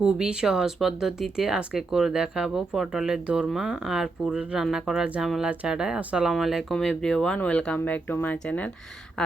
খুবই সহজ পদ্ধতিতে আজকে করে দেখাবো পটলের দোরমা আর পুরের রান্না করার ঝামেলা ছাড়াই। আসসালামু আলাইকুম everyone, welcome back to my channel.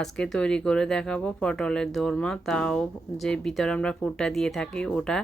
আজকে তৈরি করে দেখাবো পটলের দোরমা, তাও যে ভিতরে আমরা পুরটা দিয়ে থাকি ওটা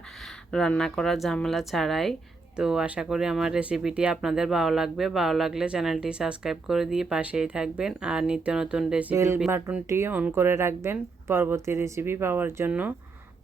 রান্না করার ঝামেলা ছাড়াই। তো আশা করি আমার রেসিপিটি আপনাদের ভালো লাগবে। ভালো লাগলে চ্যানেলটি সাবস্ক্রাইব করে দিয়ে পাশেই থাকবেন আর নিত্য নতুন রেসিপি বাটনটি অন করে রাখবেন। পরবর্তী রেসিপি পাওয়ার জন্য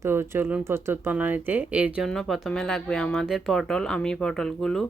তো চলুন প্রস্তুত প্রণালীতে। এর জন্য প্রথমে লাগবে আমাদের পটল। আমি পটলগুলো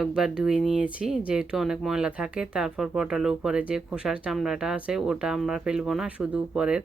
একবার ধুয়ে নিয়েছি, যেহেতু অনেক ময়লা থাকে, তারপর পটলের উপরে যে খোসার চামড়াটা আছে, ওটা আমরা ফেলব না। শুধু উপরের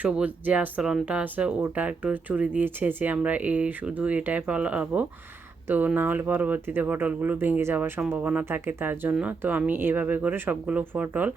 সবুজ যে আস্তরণটা আছে, ওটা একটু চুরি দিয়ে ছেঁচে আমরা এই শুধু এটাই ফলাবো। তো না হলে পরবর্তীতে পটলগুলো ভেঙে যাওয়ার সম্ভাবনা থাকে তার জন্য। তো আমি এভাবে করে সবগুলো পটল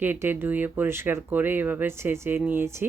কেটে ধুয়ে পরিষ্কার করে এভাবে ছেঁচে নিয়েছি।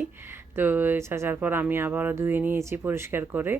তো ছাঁচার পর আমি আবারও ধুয়ে নিয়েছি পরিষ্কার করে।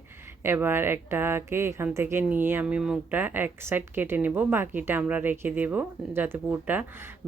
এবার একটাকে এখান থেকে নিয়ে আমি মুখটা এক সাইড কেটে নেব বাকিটা আমরা রেখে দেব যাতে পুরটা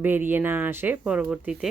বেরিয়ে না আসে পরবর্তীতে।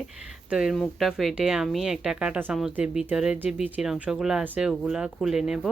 তো এর মুখটা ফেটে আমি একটা কাঁটা চামচ দিয়ে ভিতরের যে বিচির অংশগুলো আছে ওগুলা খুলে নেব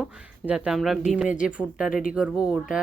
যাতে আমরা ডিমে যে ফুডটা রেডি করব ওটা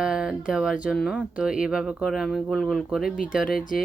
দেওয়ার জন্য। তো এভাবে করে আমি গোল গোল করে ভিতরে যে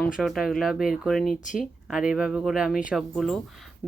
অংশটা ওগুলো বের করে নিচ্ছি। আর এভাবে করে আমি সবগুলো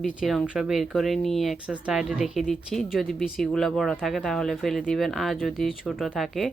বিচির অংশ বের করে নিয়ে একটা সাইডে রেখে দিচ্ছি। যদি বিচিগুলো বড় থাকে তাহলে ফেলে দিবেন। আর যদি ছোট থাকে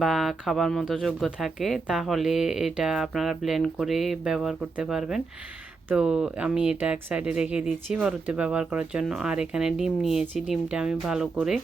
বা খাবার মতো যোগ্য থাকে তাহলে এটা আপনারা ব্লেন্ড করে ব্যবহার করতে পারবেন। তো আমি এটা এক সাইডে রেখে দিচ্ছি বরতে ব্যবহার করার জন্য। আর এখানে ডিম নিয়েছি। ডিমটা আমি ভালো করে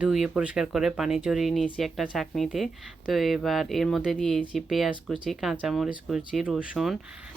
ধুয়ে পরিষ্কার করে পানি জড়িয়ে নিয়েছি একটা চাকনিতে। তো এবার এর মধ্যে দিয়েছি পেঁয়াজ কুচি, কাঁচামরিচ কুচি, রসুন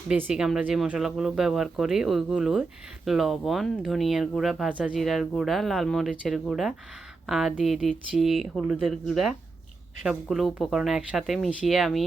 বেসিক আমরা যে মশলাগুলো ব্যবহার করি ওইগুলো, লবণ, ধনিয়ার গুঁড়া, ভাজা জিরার গুঁড়া, লাল মরিচের গুঁড়া, আর দিয়ে দিচ্ছি হলুদের গুঁড়া সবগুলো উপকরণ একসাথে মিশিয়ে আমি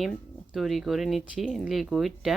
তৈরি করে নিচ্ছি লিকুইডটা।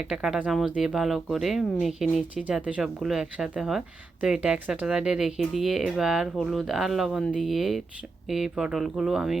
একটা কাঁটা চামচ দিয়ে ভালো করে মেখে নিচ্ছি যাতে সবগুলো একসাথে হয়। তো এটা একসাথে সাইডে রেখে দিয়ে এবার হলুদ আর লবণ দিয়ে এই পটলগুলো আমি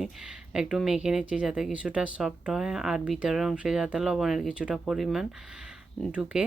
একটু মেখে নিচ্ছি যাতে কিছুটা সফট হয় আর ভিতরের অংশে যাতে লবণের কিছুটা পরিমাণ ঢুকে।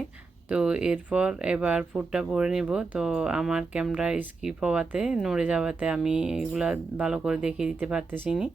তো এরপর এবার ফুডটা ভরে নিব। তো আমার ক্যামেরা স্কিপ হওয়াতে, নড়ে যাওয়াতে আমি এগুলা ভালো করে দেখিয়ে দিতে পারতেছি নি।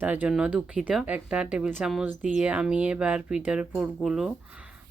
তার জন্য দুঃখিত। একটা টেবিল চামচ দিয়ে আমি এবার পিতরের ফুডগুলো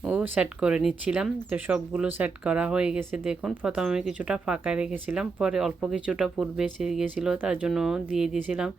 ও সেট করে নিচ্ছিলাম। তো সবগুলো সেট করা হয়ে গেছে, দেখুন। প্রথমে আমি কিছুটা ফাঁকা রেখেছিলাম, পরে অল্প কিছুটা পুর বেঁচে গিয়েছিল তার জন্য দিয়ে দিয়েছিলাম।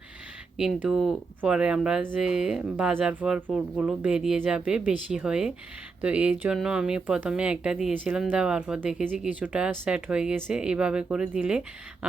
কিন্তু পরে আমরা যে ভাজার পর পুরগুলো বেরিয়ে যাবে বেশি হয়ে, তো এই জন্য আমি প্রথমে একটা দিয়েছিলাম, দেওয়ার পর দেখেছি কিছুটা সেট হয়ে গেছে। এভাবে করে দিলে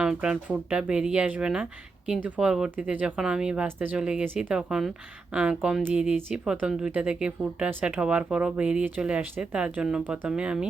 আপনার ফুডটা বেরিয়ে আসবে না। কিন্তু পরবর্তীতে যখন আমি ভাজতে চলে গেছি তখন কম দিয়ে দিয়েছি। প্রথম দুইটা থেকে ফুটটা সেট হওয়ার পরও বেরিয়ে চলে আসছে। তার জন্য প্রথমে আমি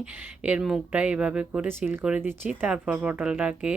এর মুখটা এভাবে করে সিল করে দিচ্ছি। তারপর পটলটাকে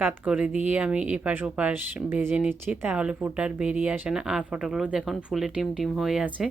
কাত করে দিয়ে আমি এপাশ ওপাশ ভেজে নিচ্ছি। তাহলে ফুডটা আর বেরিয়ে আসে না। আর ফটোগুলো দেখুন ফুলে টিম টিম হয়ে আছে।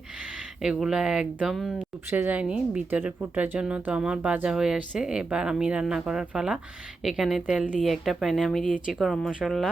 এগুলা একদম চুপসে যায়নি। ভিতরে ফুটার জন্য তো আমার বাজা হয়ে আসছে। এবার আমি রান্না করার ফালা এখানে তেল দিয়ে একটা প্যানে আমি দিয়েছি গরম মশলা।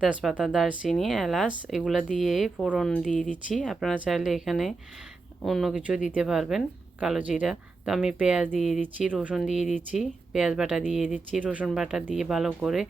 তেজপাতা, দারচিনি, এলাচ এগুলো দিয়ে ফোড়ন দিয়ে দিচ্ছি। আপনারা চাইলে এখানে অন্য কিছু দিতে পারবেন, কালো জিরা। তো আমি পেঁয়াজ দিয়ে দিচ্ছি, রসুন দিয়ে দিচ্ছি, পেঁয়াজ বাটা দিয়ে দিচ্ছি, রসুন বাটা দিয়ে ভালো করে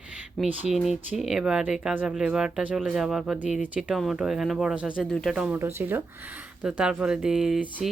মিশিয়ে নিচ্ছি। এবারে কাঁচা ফ্লেভারটা চলে যাওয়ার পর দিয়ে দিচ্ছি টমেটো। এখানে বড় সাইজের দুইটা টমেটো ছিল। তো তারপরে দিয়ে দিচ্ছি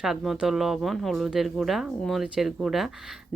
স্বাদ মতো লবণ, হলুদের গুঁড়া, মরিচের গুঁড়া,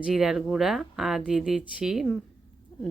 জিরার গুঁড়া, আর দিয়ে দিচ্ছি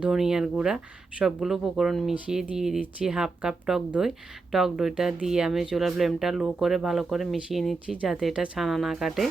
ধনিয়ার গুঁড়া, সবগুলো উপকরণ মিশিয়ে দিয়ে দিচ্ছি, হাফ কাপ টক দই। টক দইটা দিয়ে আমি চুলার ফ্লেমটা লো করে ভালো করে মিশিয়ে নিচ্ছি যাতে এটা ছানা না কাটে।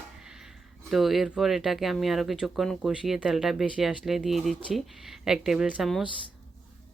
তো এরপর এটাকে আমি আরও কিছুক্ষণ কষিয়ে তেলটা বেশি আসলে দিয়ে দিচ্ছি। এক টেবিল চামচ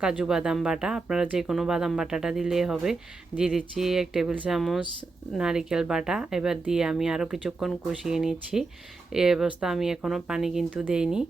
কাজু বাদাম বাটা, আপনারা যে কোনো বাদাম বাটাটা দিলে হবে। দিয়ে দিচ্ছি এক টেবিল চামচ নারিকেল বাটা, এবার দিয়ে আমি আরও কিছুক্ষণ কষিয়ে নিচ্ছি। এই অবস্থা আমি এখনও পানি কিন্তু দেইনি।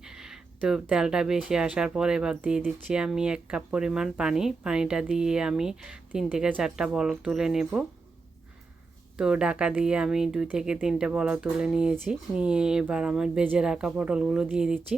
তো তেলটা বেশি আসার পর এবার দিয়ে দিচ্ছি আমি এক কাপ পরিমাণ পানি। পানিটা দিয়ে আমি তিন থেকে চারটা বলক তুলে নেব। তো ডাকা দিয়ে আমি দুই থেকে তিনটে বলক তুলে নিয়েছি। নিয়ে এবার আমার ভেজে রাখা পটলগুলো দিয়ে দিচ্ছি।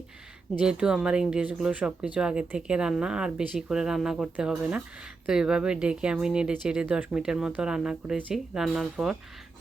যেহেতু আমার ইংরেজগুলো সব কিছু আগে থেকে রান্না, আর বেশি করে রান্না করতে হবে না। তো এভাবে ডেকে আমি নেড়ে চেড়ে দশ মিনিটের মতো রান্না করেছি। রান্নার পর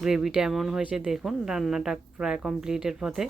গ্রেভিটা এমন হয়েছে, দেখুন, রান্নাটা প্রায় কমপ্লিটের পথে।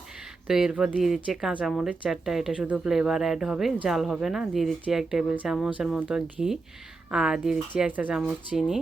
তো এরপর দিয়ে দিচ্ছি কাঁচামরিচ চারটা। এটা শুধু ফ্লেভার অ্যাড হবে, জাল হবে না। দিয়ে দিচ্ছি এক টেবিল চামচের মতো ঘি, আর দিয়ে দিচ্ছি একটা চামচ চিনি।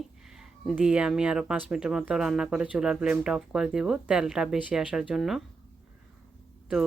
দিয়ে আমি আরও পাঁচ মিনিটের মতো রান্না করে চুলার ফ্লেমটা অফ করে দিব তেলটা বেশি আসার জন্য। তো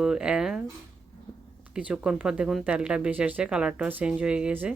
কিছুক্ষণ পর দেখুন তেলটা বেশি আসছে কালারটাও চেঞ্জ হয়ে গেছে।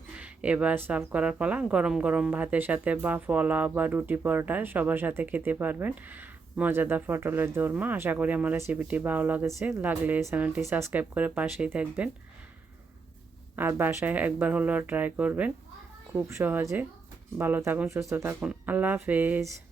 এবার সার্ভ করার পালা গরম গরম ভাতের সাথে বা ফলা বা রুটি পরোটা সবার সাথে খেতে পারবেন। মজাদার পটলের দোরমা, আশা করি আমার রেসিপিটি ভালো লাগেছে। লাগলে চ্যানেলটি সাবস্ক্রাইব করে পাশেই থাকবেন। আর বাসায় একবার হলেও ট্রাই করবেন। খুব সহজে। ভালো থাকুন, সুস্থ থাকুন। আল্লাহ হাফেজ।